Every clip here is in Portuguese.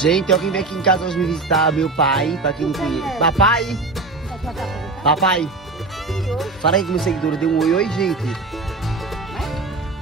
Gente, alguém vem aqui em casa hoje me visitar, meu pai, pra quem não conhece. Papai! Papai! Fala aí com meus seguidores, dê um oi, oi, gente.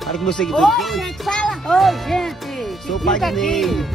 Fala com meus seguidores. Oi, gente, fala. Oi, gente. Sou o pai de Ney.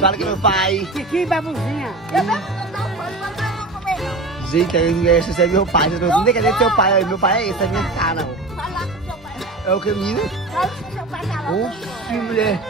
Fala que é meu pai. Kiki Babuzinha. Eu mesmo não dou pano, mas eu não comer não. Gente, esse é meu pai. Vocês não entendem seu pai. Meu pai é esse, é minha cara. Fala com seu pai. É o que, menina? Fala com seu pai, fala. Oxi, mulher.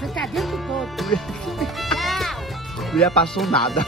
Você tá dentro Mulher apaixonada.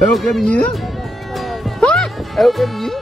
É o que, menina? Ah, é o que, menina?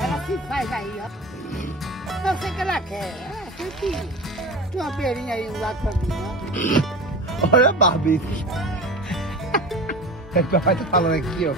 Ela se faz aí, ó. Eu sei que ela quer. Ah, tem que tem uma beirinha aí do lado pra mim, ó. Olha a Barbie. É o papai tá falando aqui, ó.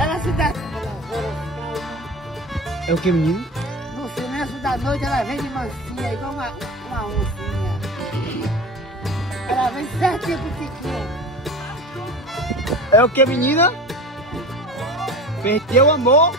Ela se dá... É o que, menino? No silêncio da noite, ela vem de mansinha, igual uma, uma oncinha. Ela vem certinho pro Tiquinho. É o que, menina? Perdeu o amor?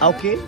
Ah, o quê?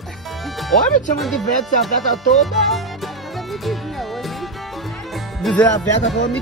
Olha, me chamando de velha, você é a velha toda. Ela é metidinha hoje, hein? Dizer a velha tá falando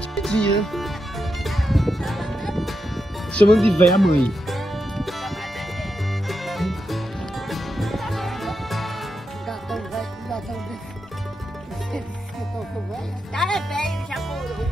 eu tô com velho? Tá é velho, já morou.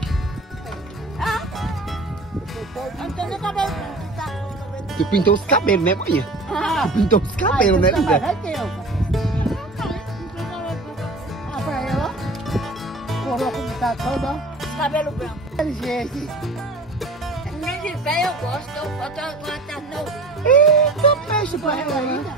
Ah, Eu tô eu não tenho nem cabelo branco, tá cabelo. Tu pintou os cabelos, né, mãe? Ah, Pintou os cabelos, né, linda? vai ter, ó. Ah, todo, ó. Cabelo branco. Gente. De velho eu gosto, eu boto agora tá novinho. Eita, peixe pra ela ainda.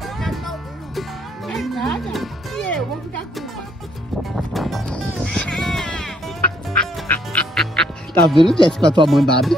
Tá novinho. Não é nada. E eu, vou ficar com uma. Tá vendo, Jéssica, a tua mãe Barbie?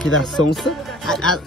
Que da sonsa. A, a,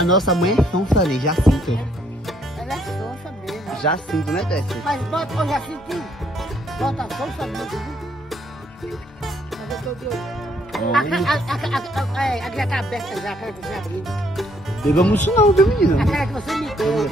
a nossa mãe é sonsa ali, Jacinto. Ela é sonsa mesmo. Jacinto, né, Jéssica? Mas bota, ô Jacintinho, bota a sonsa mesmo. Mas eu tô de olho. A, que já tá aberta já, a cara que você abriu. Bebamos isso não, viu, menina? cara que você me deu.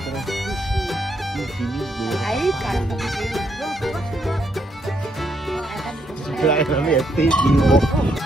Aí, cara, tá me Pra ela me é.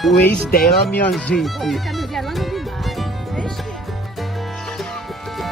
O ex dela, minha gente. Você tá me gelando demais.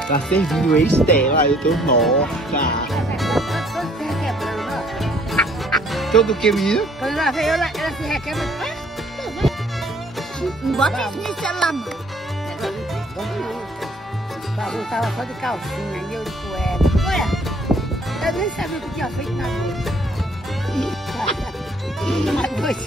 Tá servindo o ex dela, eu tô morta. Todo. Todo que, menina? Quando ela veio, ela, ela se requebra. Ah, Não bota isso no celular, mãe. O Babu tava só de calcinha e eu de cueca. Olha, eu nem sabia o que tinha feito na noite. Na noite.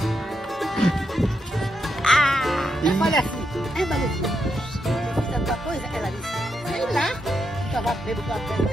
Ah, Eu falei assim, hein, Babuzinho? Você fiz tanta coisa? Ela disse, sei lá. Tava bêbado perna.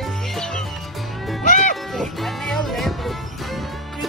Nem eu lembro.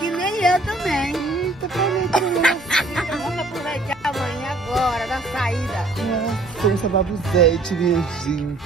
E nem eu também. Vamos aproveitar amanhã saída. Sonsa babuzete, minha gente.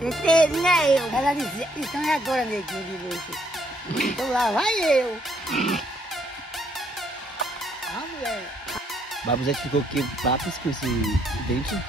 inteirinha é eu. Ela dizia, então é agora, neguinho de leite. Então lá vai eu. Ah, mulher. Babuzete ficou que papos com esse dente? Eu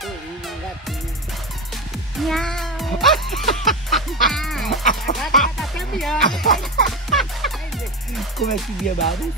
tô indo, gatinha. Miau. A gata tá caminhando. Como é que via Babos?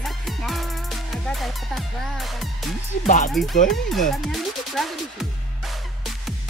A gata tá fraca. Ixi, Babos, então é menina. Caminhando muito fraca, bicho.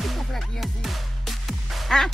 Fica fraquinha assim. Ah.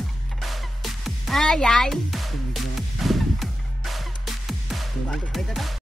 Ai, ai. Menina. Quando vai, tá